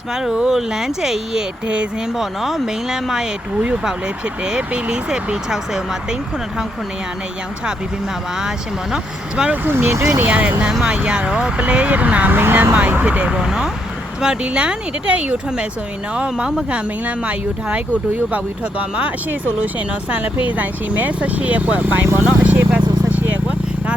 ကျမတို့လမ်းကျယ်ကြီးရဲ့ဒယ်စင်းပေါ့နော်မိန်းလမ်းမရဲ့ဒိုးရုပ်ပေါက်လေးဖြစ်တယ်ပေ40ပေ60ဟိုမှာ3900နဲ့ရောင်းချပေးပေးမှာပါရှင်ပေါ့နော်ကျမတို့အခုမြင်တွေ့နေရတဲ့လမ်းမကြီးကတော့ပလဲရတနာမိန်းလမ်းမကြီးဖြစ်တယ်ပေါ့နော်ကျမတို့ဒီလမ်းကနေတက်တက်ရီကိုထွက်မယ်ဆိုရင်တော့မောင်းမကန်မိန်းလမ်းမကြီးကိုဓာတ်လိုက်ကိုဒိုးရုပ်ပေါက်ပြီးထွက်သွားမှာအရှိဆိုလို့ရှိရင်တော့ဆန်လက်ဖေးဆိုင်ရှိမယ်18ရက်ကွက်အပိုင်းပေါ့နော်အရှိဘက်ဆို18ရက်ကွက် ဒါ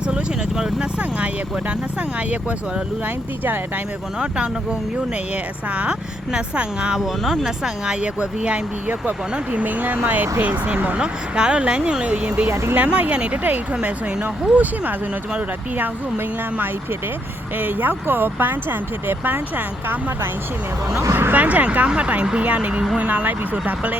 ဆိုလို့ရှိရင်တော့ကျမတို့25ရက်ကွက်ဒါ25ရက်ကွက်ဆိုတော့လူတိုင်းသိကြတဲ့အတိုင်းပဲပေါ့နော်တောင်တကုံမြို့နယ်ရဲ့အစား25ပေါ့နော်25ရက်ကွက် VIP ရက်ကွက်ပေါ့နော်ဒီမိန်းလမ်းမရဲ့ဒေစင်ပေါ့နော်ဒါကတော့လမ်းညွန်လေးကိုရင်ပေးတာဒီလမ်းမကြီးကနေတက်တက်ကြီးထွက်မယ်ဆိုရင်တော့ဟိုးရှိမှဆိုရင်တော့ကျမတို့ဒါပြည်တော်စုမိန်းလမ်းမကြီးဖြစ်တယ်အဲရောက်ကော်ပန်းချံဖြစ်တယ်ပန်းချံကားမှတ်တိုင်ရှိမယ်ပေါ့နော်ပန်းချံကားမှတ်တိုင်ဘေးကနေပြီးဝင်လာလိုက်ပြီဆိုဒါပလဲ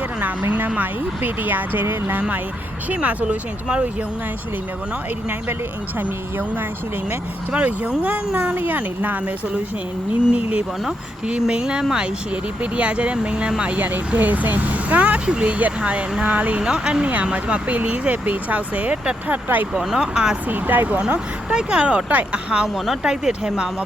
ရတနာမိန်းလမ်းမကြီးပေတရာကျဲတဲ့လမ်းမကြီးရှိမှဆိုလို့ရှိရင်ကျမတို့ရုံငန်းရှိလိမ့်မယ်ပေါ့နော်89ဘက်လေးအိမ်ချမ်းမြေရုံငန်းရှိလိမ့်မယ်ကျမတို့ရုံငန်းနားလေးကနေလာမယ်ဆိုလို့ရှိရင်နီးနီးလေးပေါ့နော်ဒီမိန်းလမ်းမကြီးရှိတယ်ဒီပေတရာကျဲတဲ့မိန်းလမ်းမကြီးကနေဒဲစင်ကားအဖြူလေးရက် ထားတဲ့နားလေးเนาะအဲ့နေရာမှာကျမပေ40ပေ60တစ်ထပ်တိုက်ပေါ့နော် RC တိုက်ပေါ့နော်တိုက်ကတော့တိုက်အဟောင်းပေါ့နော်တိုက်တစ်ထဲမှာမ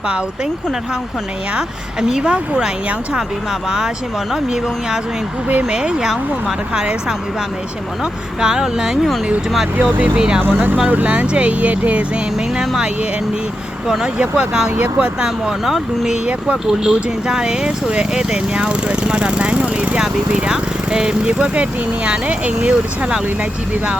ပါဘူး3900အမီပေါက်ကိုယ်တိုင်ရောင်းချပေးမှာပါရှင်ပေါ့နော်မြေပုံရာဆိုရင်ကူးပေးမယ်ရောင်းဖို့မှာတခါတည်းဆောင်ပေးပါမယ်ရှင်ပေါ့နော်ဒါကတော့လမ်းညွန်လေးကိုကျမပြောပေးပေးတာပေါ့နော်ကျမတို့လမ်းကျယ်ကြီးရဲ့ဒေစင်မိန်းလမ်းမကြီးရဲ့အနီးပေါ့နော်ရက်ကွက်ကောင်းရက်ကွက်တန်းပေါ့နော်လူနေရက်ကွက်ကိုလိုချင်ကြတယ်ဆိုရဲဧည့်သည်များတို့အတွက်ကျမတို့လမ်းညွန်လေးပြပေးပေးတာ အဲမြေကွက်ကတီနေရနဲ့အိမ်လေးကိုတစ်ချက်လောက်လေးလိုက်ကြည့်ပေးပါ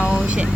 အောင်ရှင်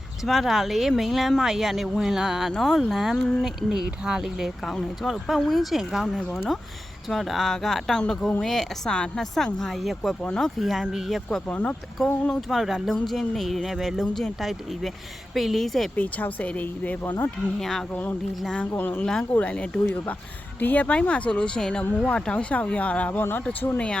ကျမဒါလေးမိန်းလမ်းမကြီးကနေဝင်လာတာเนาะလမ်းနေအနေထားလေးလည်းကောင်းတယ်ကျမတို့ပတ်ဝန်းကျင်ကောင်းတယ်ပေါ့เนาะ ကျမတို့ဒါကတောင်တကုံရဲ့အစာ25ရက်ကွက်ပေါ့နော် VIP ရက်ကွက်ပေါ့နော်အကုန်လုံးကျမတို့ဒါလုံချင်းနေနေပဲလုံချင်းတိုက်တည်ပဲပေ40ပေ60တွေကြီးပဲပေါ့နော်ဒီနေရာအကုန်လုံးဒီလမ်းအကုန်လုံးလမ်းကိုယ်တိုင်လည်းဒိုးရပါဒီရက်ပိုင်းမှာဆိုလို့ရှိရင်တော့မိုးကတောက်လျှောက်ရတာပေါ့နော်တချို့နေရာ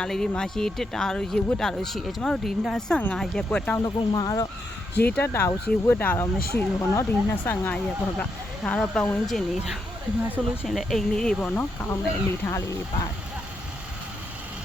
လေးတွေမှာရေတက်တာလို့ရေဝတ်တာလို့ရှိတယ်ကျမတို့ဒီ25ရက်ကွက်တောင်တကုံမှာတော့ရေတက်တာကိုရေဝတ်တာတော့မရှိဘူးပေါ့နော်ဒီ25ရက်ကွက်က ဒါတော့ပတ်ဝန်းကျင်နေတာဒီမှာဆိုလို့ရှိရင်လည်းအိမ်လေးတွေပေါ့နော်ကောင်းတဲ့အနေထားလေးတွေပါတယ်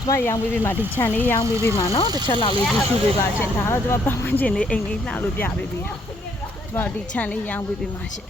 ကျမရောင်းပေးပေးမှာဒီခြံလေးရောင်းပေးပေးမှာနော်တစ်ချက်လောက်လေးကြည့်ရှုပေးပါရှင်ဒါတော့ကျမပတ်ဝန်းကျင်လေးအိမ်လေးလှလို့ပြပေးပေးတာကျမဒီခြံလေးရောင်းပေးပေးမှာရှင်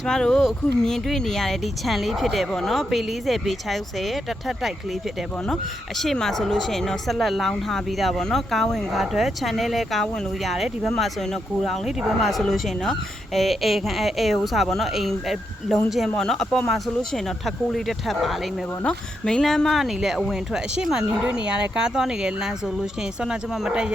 ကျမတို့အခုမြင်တွေ့နေရတဲ့ဒီခြံလေးဖြစ်တယ်ပေါ့နော်ပေ40ပေ60တစ်ထပ်တိုက်ကလေးဖြစ်တယ်ပေါ့နော်အရှိမဆိုလို့ရှိရင်တော့ဆက်လက်လောင်းထားပြီးသားပေါ့နော်ကားဝင်ကားအတွက်ခြံထဲလဲကားဝင်လို့ရတယ်ဒီဘက်မှာဆိုရင်တော့ဂူတောင်လေးဒီဘက်မှာဆိုလို့ရှိရင်တော့အဲအဲခံအဲအဲဥစားပေါ့နော်အိမ်အဲလုံးချင်းပေါ့နော်အပေါ်မှာဆိုလို့ရှိရင်တော့ထပ်ခိုးလေးတစ်ထပ်ပါလိမ့်မယ်ပေါ့နော်မိန်းလမ်းမအနေနဲ့အဝင်ထွက်အရှိမမြင်တွေ့နေရတဲ့ကားသွားနေတဲ့လမ်းဆိုလို့ရှိရင်ဆောနာကျမမတက်ရ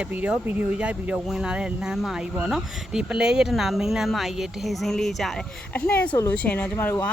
က်ပြီးတော့ဗီဒီယိုရိုက်ပြီးတော့ဝင်လာတဲ့လမ်းမကြီးပေါ့နော်ဒီပလဲရတနာမိန်းလမ်းမကြီးရဲ့ဒေစင်းလေးကြတယ်အလှဲ့ဆိုလို့ရှိရင်တော့ကျမတို့က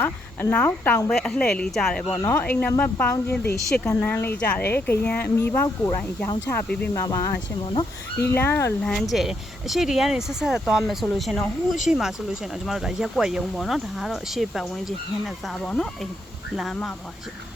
အနောက်တောင်ဘက်အလှဲ့လေးကြတယ်ပေါ့နော်အိမ်နံပါတ်ပေါင်းချင်းဒီရှစ်ခန်းန်းလေးကြတယ်ကရန်အမီပေါက်ကိုယ်တိုင်ရောင်းချပေးပေးမှာပါရှင်ပေါ့နော်ဒီလမ်းကတော့လမ်းကျယ်တယ်အရှိဒီကနေဆက်ဆက်သွားမယ်ဆိုလို့ရှိရင်တော့ဟိုအရှိမှာဆိုလို့ရှိရင်တော့ကျမတို့ကရက်ကွက်ရုံပေါ့နော်ဒါကတော့အရှိပတ်ဝန်းကျင်မျက်နှာစာပေါ့နော်အိမ်လမ်းမှာပါရှင်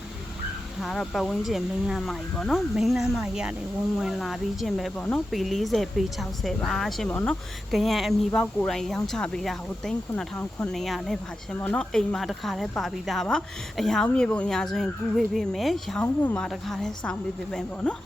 ဒါကတော့ပတ်ဝန်းကျင်မိန်းလမ်းမကြီးပေါ့နော်မိန်းလမ်းမကြီးကနေဝင်ဝင်လာပြီးချင်းပဲပေါ့နော်ပေ40ပေ60ပါရှင်ပေါ့နော်ကြရန်အမီပေါက်ကိုယ်တိုင်ရောင်းချပေးတာဟို3900နဲ့ပါရှင်ပေါ့နော်အိမ်မှာတစ်ခါတည်းပါပြီးသားပါအယောင်မြေပုံညာဆိုရင်ကူးပေးပေးမယ်ရောင်းဖို့မှာတစ်ခါတည်းစောင့်ပေးပေးမယ်ပေါ့နော်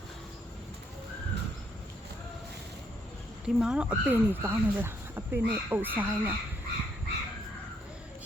ဒီမှာတော့အပင်ကြီးကောင်းနေကြလားအပင်နဲ့အုပ်ဆိုင်နေတာ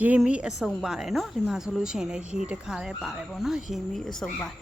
ရေမီးအစုံပါတယ်เนาะဒီမှာဆိုလို့ရှိရင်လည်းရေတစ်ခါတည်းပါတယ်ပေါ့နော်ရေမီးအစုံပါတယ်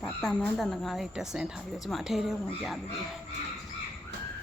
ဒါတန်မန်းတန်တကားလေးတက်ဆင်ထားပြီးတော့ကျွန်မအထဲထဲဝင်ပြပြီးပြီ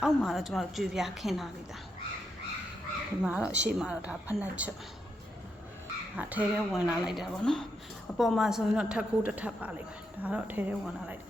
အောက်မှာတော့ကျွန်တော်ကြွေပြခင်းထားပြီးသားဒီမှာတော့ရှေ့မှာတော့ဒါဖက်နှက်ချက်ဒါအထဲထဲဝင်လာလိုက်တာပေါ့နော်အပေါ်မှာဆိုရင်တော့ထပ်ကိုးတစ်ထပ်ပါလိမ့်မယ်ဒါကတော့အထဲထဲဝင်လာလိုက်တယ်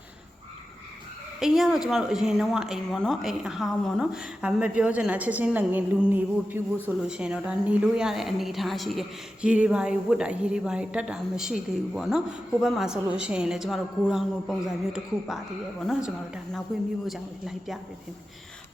အိမ်ကတော့ကျမတို့အရင်တော့ကအိမ်ပေါ့နော်အိမ်အဟောင်းပေါ့နော်ဒါပေမဲ့ပြောချင်တာချက်ချင်းလက်ငင်းလူနေဖို့ပြုဖို့ဆိုလို့ရှိရင်တော့ဒါနေလို့ရတဲ့အနေအထားရှိတယ်ရေတွေပါတွေဝတ်တာရေတွေပါတွေတက်တာမရှိသေးဘူးပေါ့နော်ဟိုဘက်မှာဆိုလို့ရှိရင်လည်းကျမတို့ဂိုးတောင်လိုပုံစံမျိုးတစ်ခုပါသေးတယ်ပေါ့နော်ကျမတို့ဒါနောက်ဖွင့်မျိုးဖို့ကြောင့်လိုက်ပြပေးပြီ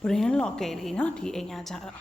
ဘရင်းလော်ကယ်လေးနော်ဒီအိမ်ကကြတော့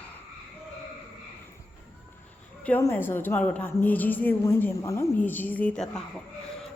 ပြောမယ်ဆိုကျမတို့ဒါမြေကြီးစေးဝင်းကျင်ပေါ့နော်မြေကြီးစေးတက်တာပေါ့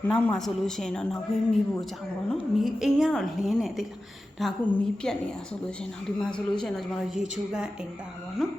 နောက်မှာဆိုလို့ရှိရင်တော့နောက်ခွေးမီးဖို့ကြောင်းပေါ့နော်မီးအိမ်ကတော့လင်းနေသိလားဒါကမီးပြက်နေတာဆိုလို့ရှိရင်တော့ဒီမှာဆိုလို့ရှိရင်တော့ကျမတို့ရေချိုးကန်းအိမ်သားပေါ့နော်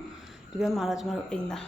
ဒီဘက်မှာတော့ကျမတို့အိမ်သား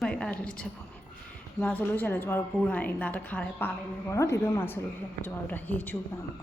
မိုက်အားတစ်ချက်ပေါ့ဒီမှာဆိုလို့ရှိရင်တော့ကျမတို့ဘူရိုင်းအိမ်သားတစ်ခါတည်းပါလိမ့်မယ်ပေါ့နော်ဒီဘက်မှာဆိုလို့ရှိရင်ကျမတို့ဒါရေချိုးကန်းပေါ့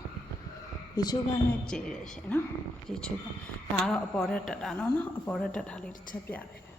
ရေချိုးကန်းနဲ့ကျဲတယ်ရှင်နော်ရေချိုးကန်းဒါကတော့အပေါ်ထက်တက်တာနော်နော်အပေါ်ထက်တက်တာလေးတစ်ချက်ပြပေးမယ်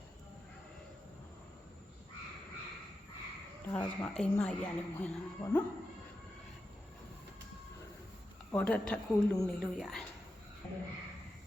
ဒါတော့ကျွန်မအိမ်မကြီးကနေဝင်လာတာပေါ့နော်အော်တက်ထက်ခုလူနေလို့ရတယ်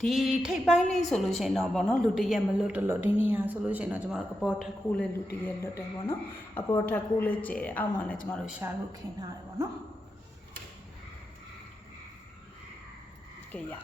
ဒီထိပ်ပိုင်းလေးဆိုလို့ရှိရင်တော့ပေါ့နော်လူတရက်မလွတ်တလို့ဒီနေရာဆိုလို့ရှိရင်တော့ကျွန်တော်တို့အပေါ်ထက်ခုလေးလူတရက်လွတ်တယ်ပေါ့နော်အပေါ်ထက်ခုလေးကျဲတယ်အောက်မှာလည်းကျွန်တော်တို့ရှာလို့ခင်းထားတယ်ပေါ့နော်ကဲရ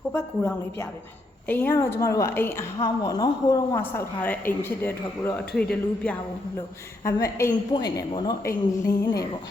ဟိုဘက်ကူတောင်လေးပြပေးမယ် အိမ်ကတော့ကျမတို့ကအိမ်အဟောင်းပေါ့နော်ဟိုးတော့ကစောက်ထားတဲ့အိမ်ဖြစ်တဲ့အတွက်ကိုတော့အထွေတလူပြဖို့မလို့ဒါပေမဲ့အိမ်ပွင့်နေပေါ့နော်အိမ်လင်းနေပေါ့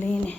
လင်းနေ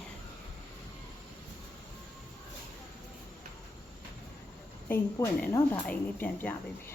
အိမ်ပွင့်နေနော်ဒါအိမ်လေးပြန်ပြပေးပြီ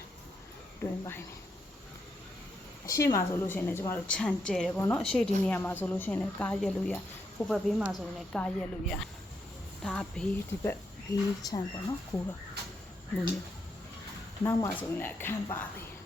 တွင်းပိုင်းနေအရှိမှဆိုလို့ရှိရင်လည်းကျမတို့ခြံကျဲတယ်ပေါ့နော်အရှိဒီနေရာမှာဆိုလို့ရှိရင်လည်းကားရက်လို့ရဟိုဘက်ဘေးမှာဆိုရင်လည်းကားရက်လို့ရဒါဘေးဒီဘက်ဘေးခြံပေါ့နော်ကိုတော့လူမျိုး နောက်မှဆိုရင်လည်းအခန်းပါသေးတယ်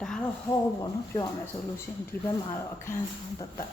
ဒါကတော့ဟောပေါ့နော်ပြောရမယ်ဆိုလို့ရှိရင်ဒီဘက်မှာတော့အခန်းဆောင်တတ်တတ်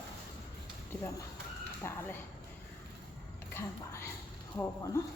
ဒီဘက်မှာဒါလည်းအခန်းပါတယ်ဟောပေါ့နော်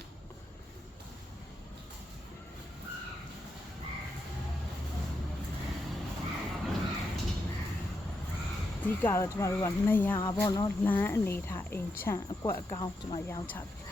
အဓိကတော့ကျမတို့ကနေရာပေါ့နော်လမ်းအနေထားအိမ်ချမ်းအကွက်အကောင်းကျမရောင်းချပြီ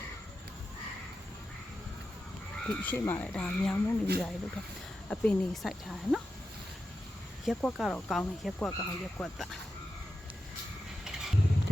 ဒီအရှိမှလည်းဒါမြောင်မှုနေရာတွေလို့တော့အပင်နေစိုက်ထားတယ်နော်ရက်ကွက်ကတော့ကောင်းတယ်ရက်ကွက်ကောင်းရက်ကွက်တာ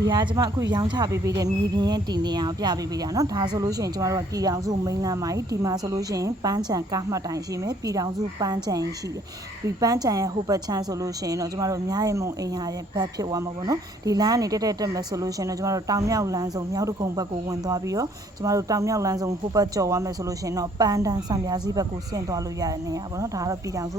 ဒီဟာကျမအခုရောင်းချပေးပေးတဲ့မြေပြင်ရဲ့တည်နေအောင်ပြပေးပေးတာเนาะဒါဆိုလို့ရှိရင်ကျမတို့ကပြည်တော်စုမိန်းလမ်းမှာကြီးဒီမှာဆိုလို့ရှိရင်ပန်းချံကားမှတ်တိုင်ရှိမယ်ပြည်တော်စုပန်းချံရှိတယ်ဒီပန်းချံရဲ့ဟိုဘက်ချမ်းဆိုလို့ရှိရင်တော့ကျမတို့များရဲမုံအိမ်ဟာရဲ့ဘက်ဖြစ်သွားမှာပေါ့နော်ဒီလမ်းကနေတက်တက်တက်မယ်ဆိုလို့ရှိရင်တော့ကျမတို့တောင်မြောက်လမ်းဆုံးမြောက်တကုံဘက်ကိုဝင်သွားပြီးတော့ကျမတို့တောင်မြောက်လမ်းဆုံးဟိုဘက်ကျော်သွားမယ်ဆိုလို့ရှိရင်တော့ပန်းတန်းဆံပြားစည်းဘက်ကိုဆင်းသွားလို့ရတဲ့နေရာပေါ့နော်ဒါကတော့ပြည်တော်စု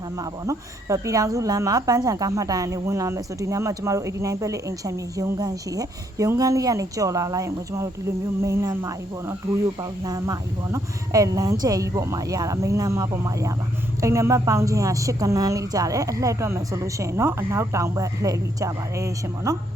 လမ်းမှာပေါ့နော်အဲ့တော့ပြည်တော်စုလမ်းမှာပန်းချံကားမှတ်တိုင်ကနေဝင်လာမယ်ဆိုဒီနားမှာကျမတို့89ဘက်လေးအိမ်ချမ်းမြေရုံးခန်းရှိ ရဲ့ရုံးခန်းလေးကနေကြော်လာလိုက်ရင်ပေါ့ကျမတို့ဒီလိုမျိုး main လမ်းမကြီးပေါ့နော်ဒိုးရုပ်ပေါက်လမ်းမကြီးပေါ့နော်အဲလမ်းကျယ်ကြီးပေါ်မှာရတာ main လမ်းမပေါ်မှာရပါအိမ်နံပါတ်ပေါင်းခြင်းကရှစ်ကနန်းလေးကြတယ်အလှည့်တွက်မယ်ဆိုလို့ရှိရင်เนาะအနောက်တောင်ဘက်လှည့်လေးကြပါတယ်ရှင်ပေါ့နော်ကျ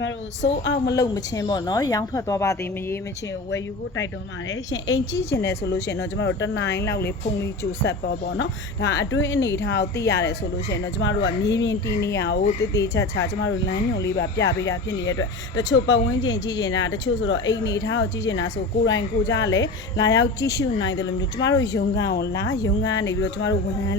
မတို့စိုးအောင်မလုံမချင်းပေါ့နော်ရောင်းထွက်သွားပါသေးမရေးမချင်းဝယ်ယူဖို့တိုက်တွန်းပါတယ်ရှင်အိမ်ကြည့်ချင်တယ်ဆိုလို့ရှင်တော့ကျမတို့တနိုင်လောက်လေးဖုန်လေးကြိုဆက်ပေါ်ပေါ့နော်ဒါအတွင်းအနေထားကိုသိရတယ်ဆိုလို့ရှင်တော့ကျမတို့ကမြေပြင်တီးနေရကိုတည်တည်ချာချာကျမတို့လမ်းညွန်လေးပါပြပေးတာဖြစ်နေတဲ့အတွက်တချို့ပတ်ဝန်းကျင်ကြည့်ချင်တာတချို့ဆိုတော့အိမ်အနေထားကိုကြည့်ချင်တာဆိုကိုယ်တိုင်ကိုကြလည်းလာရောက်ကြည့်ရှုနိုင်တယ်လို့မျိုးကျမတို့ယုံကန်းကိုလာယုံကန်းကနေပြီးတော့ကျမတို့ဝန်ထမ်း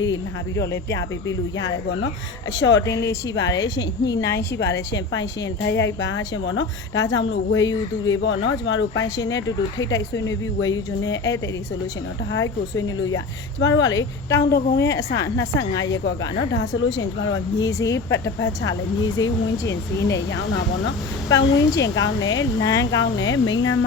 လေးတွေလာပြီးတော့လည်းပြပေးပေးလို့ရတယ်ပေါ့နော်အလျှော့အတင်းလေးရှိပါတယ်ရှင်ညှိနှိုင်းရှိပါတယ်ရှင်ပိုင်ရှင်ဓာတ်ရိုက်ပါရှင်ပေါ့နော်ဒါကြောင့်မလို့ဝယ်ယူသူတွေပေါ့နော်ကျမတို့ပိုင်ရှင်နဲ့တူတူထိတ်တိုက်ဆွေးနွေးပြီးဝယ်ယူခြင်းနဲ့ဧည့်သည်တွေဆိုလို့ရှင်တော့ဓာတ်ရိုက်ကိုဆွေးနွေးလို့ရကျမတို့ကလေတောင်တကုံရဲ့အစ25ရက်ကွက်ကနော်ဒါဆိုလို့ရှင်ကျမတို့ကမြေဈေးပတ်တစ်ပတ်ချလဲမြေဈေးဝင်းကျင်ဈေးနဲ့ရောင်းတာပေါ့နော်ပတ်ဝင်းကျင်ကောင်းတယ်လမ်းကောင်းတယ်မိန်းလမ်းမ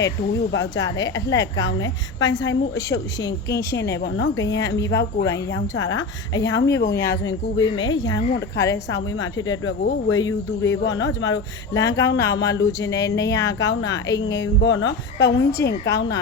ရဲ့ဒိုးယူပေါက်ကြတယ်အလှက်ကောင်းတယ်ပိုင်ဆိုင်မှုအရှုပ်ရှင်ကင်းရှင်းတယ်ပေါ့နော်ဂရန်အမီပေါက်ကိုယ်တိုင်ရောင်းချတာအယောင်မြေပုံရာဆိုရင်ကူပေးမယ်ရန်ကုန်တစ်ခါတည်းစောင်းပေးမှာဖြစ်တဲ့အတွက်ကိုဝယ်ယူသူတွေပေါ့နော်ကျမတို့လမ်းကောင်းတာမှလိုချင်တယ်နေရာကောင်းတာအိမ်ငယ်ပေါ့နော်ပတ်ဝန်းကျင်ကောင်းတာ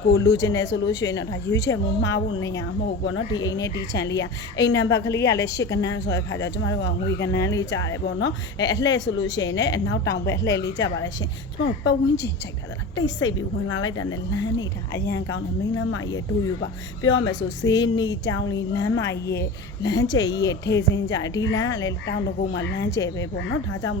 ကိုလိုချင်တယ်ဆိုလို့ရှိရင်တော့ဒါရွေးချယ်မှုမှားဖို့နေရာမဟုတ်ဘူးပေါ့နော်ဒီအိမ်နဲ့ဒီခြံလေးကအိမ်နံပါတ်ကလေးကလည်းရှစ်ကနန်းဆိုတဲ့ခါကျတော့ကျမတို့ကငွေကနန်းလေးကြားတယ်ပေါ့နော်အဲအလှဲ့ဆိုလို့ရှိရင်လည်းအနောက်တောင်ဘက်အလှဲ့လေးကြပါလေရှင်ကျမတို့ပတ်ဝန်းကျင်ချိန်တာလားတိတ်ဆိတ်ပြီးဝင်လာလိုက်တာနဲ့လမ်းနေတာအရန်ကောင်းတယ်မိန်းလမ်းမကြီးရဲ့ဒိုးယူပါပြောရမယ်ဆိုဈေးနေကြောင်းလေးလမ်းမကြီးရဲ့လမ်းကျယ်ကြီးရဲ့ထေစင်းကြတယ်ဒီလမ်းကလည်းတောင်တကုန်းမှာလမ်းကျယ်ပဲပေါ့နော်ဒါကြောင့်မ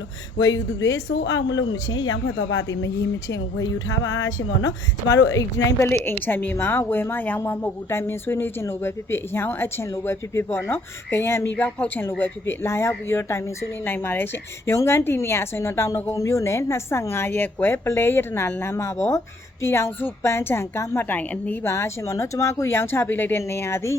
လို့ဝယ်ယူသူတွေစိုးအောင်မလို့မချင်းရောင်းထွက်သွားပါသေးမရေးမချင်းဝယ်ယူထားပါရှင်ပေါ့နော်ကျမတို့89ဘက်လေးအိမ်ချမ်းမြေမှာဝယ်မရောင်းမမဟုတ်ဘူးတိုင်ပင်ဆွေးနွေးခြင်းလိုပဲဖြစ်ဖြစ်ရောင်းအပ်ခြင်းလိုပဲဖြစ်ဖြစ်ပေါ့နော်ခရံမိပေါက်ဖောက်ခြင်းလိုပဲဖြစ်ဖြစ်လာရောက်ပြီးတော့တိုင်ပင်ဆွေးနွေးနိုင်ပါတယ်ရှင်ရုံးကန်းတီနီယာဆိုရင်တော့တောင်တကုန်းမြို့နယ်25ရက်ကွယ်ပလဲရတနာလမ်းမှာပေါ့ ပြည်တော်စုပန်းချံကားမှတ်တိုင်အနီးပါရှင်ပေါ့နော်ကျမအခုရောင်းချပေးလိုက်တဲ့နေရာသည်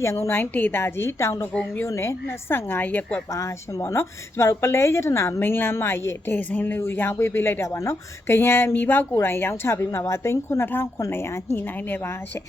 ရန်ကုန်တိုင်းဒေသကြီးတောင်တကုန်းမြို့နယ်25ရက်ကွက်ပါရှင်ပေါ့နော်ကျမတို့ပလဲရတနာမိန်းလမ်းမရဲ့ဒေစင်းလေးကိုရောင်းပေးပေးလိုက်တာပါနော်ခရံမိပေါက်ကိုယ်တိုင်ရောင်းချပေးမှာပါ3900ညှိနှိုင်းနေပါရှင်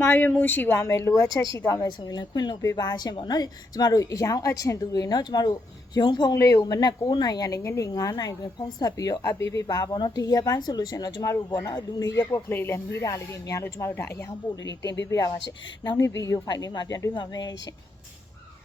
မှားယွင်းမှုရှိသွားမယ်လိုအပ်ချက်ရှိသွားမယ်ဆိုရင်လည်းခွင့်လွှတ်ပေးပါရှင်ပေါ့နော်ကျမတို့ရောင်းအပ်ချင်သူတွေနော်ကျမတို့ရုံဖုံးလေးကိုမနက်9နာရီကနေညနေ9နာရီတွင်ဖုံးဆက်ပြီးတော့အပ်ပေးပေးပါပေါ့နော်ဒီရက်ပိုင်းဆိုလို့ရှိရင်တော့ကျမတို့ပေါ့နော်လူနေရက်ွက်ကလေးလည်းမိတာလေးတွေများလို့ကျမတို့ဒါအယောင်ပို့လေးတွေတင်ပေးပေးရပါရှင်နောက်နေ့ဗီဒီယိုဖိုင်လေးမှာပြန်တွေ့ပါမယ်ရှင်